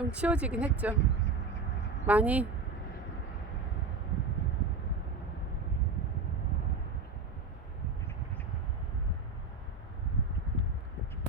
좀 치워지긴 했죠. 많이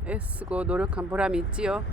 애쓰고 노력한 보람이 있지요.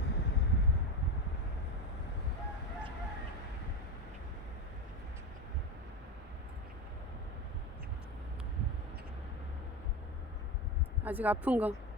아직 아픈 거.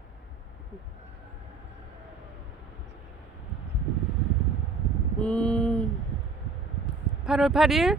음, 8월 8일,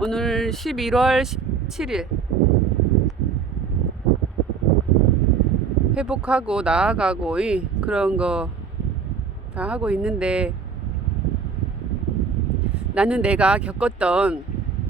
오늘 11월 17일. 회복하고 나아가고 이 그런 거 다 하고 있는데 나는 내가 겪었던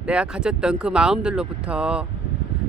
내가 가졌던 그 마음들로부터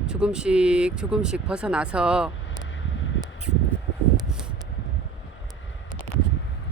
조금씩 조금씩 벗어나서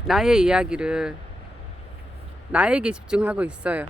나의 이야기를 나에게 집중하고 있어요.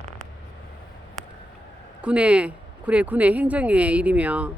군의 그래 군의 행정의 일이며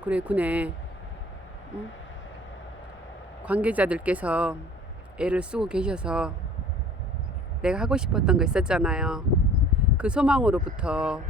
그래 군의 응? 관계자들께서 애를 쓰고 계셔서 내가 하고 싶었던 거 있었잖아요. 그 소망으로부터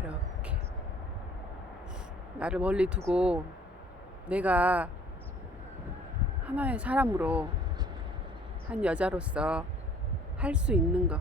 이렇게 나를 멀리 두고 내가 하나의 사람으로 한 여자로서 할 수 있는 거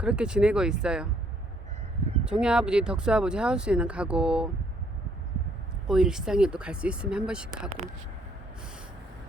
그렇게 지내고 있어요. 종이 아버지, 덕수 아버지 하우스에는 가고 오일 시장에도 갈 수 있으면 한 번씩 가고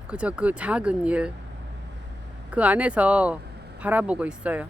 그저 그 작은 일 그 안에서 바라보고 있어요.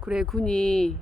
그래 군이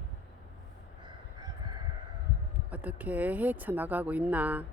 어떻게 헤쳐 나가고 있나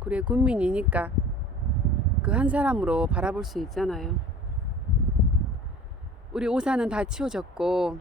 그래 군민이니까 그 한 사람으로 바라볼 수 있잖아요. 우리 오사는 다 치워졌고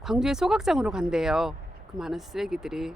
광주의 소각장으로 간대요. 그 많은 쓰레기들이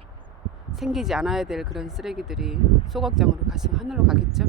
생기지 않아야 될 그런 쓰레기들이 소각장으로 가서 하늘로 가겠죠.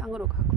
땅으로 가고.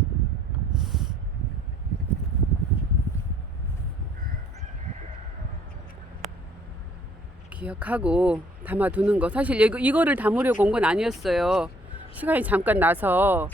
기억하고 담아두는 거 사실 이거, 이거를 담으려고 온 건 아니었어요. 시간이 잠깐 나서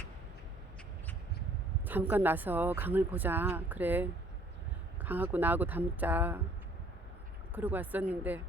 잠깐 나서 강을 보자. 그래. 강하고 나하고 담자. 그러고 왔었는데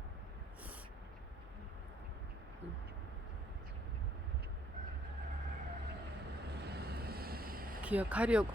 기억하려고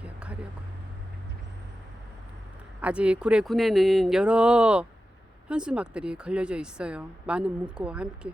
기억하려고 아직 구례 군에는 여러 현수막들이 걸려져 있어요. 많은 문구와 함께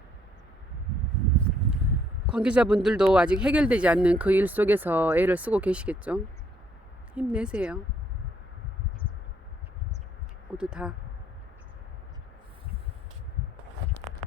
관계자분들도 아직 해결되지 않는 그 일 속에서 애를 쓰고 계시겠죠. 힘내세요. 모두 다.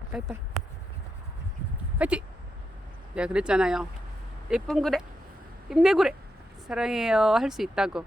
빨빨. 화이팅! 내가 그랬잖아요. 예쁜 그래. 힘내 그래. 사랑해요. 할 수 있다고.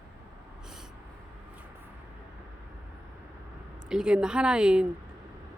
일개는 하나인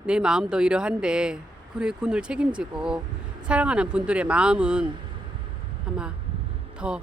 내 마음도 이러한데 그래 군을 책임지고 사랑하는 분들의 마음은 아마 더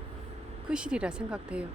크시리라 생각돼요.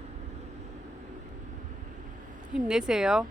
힘내세요.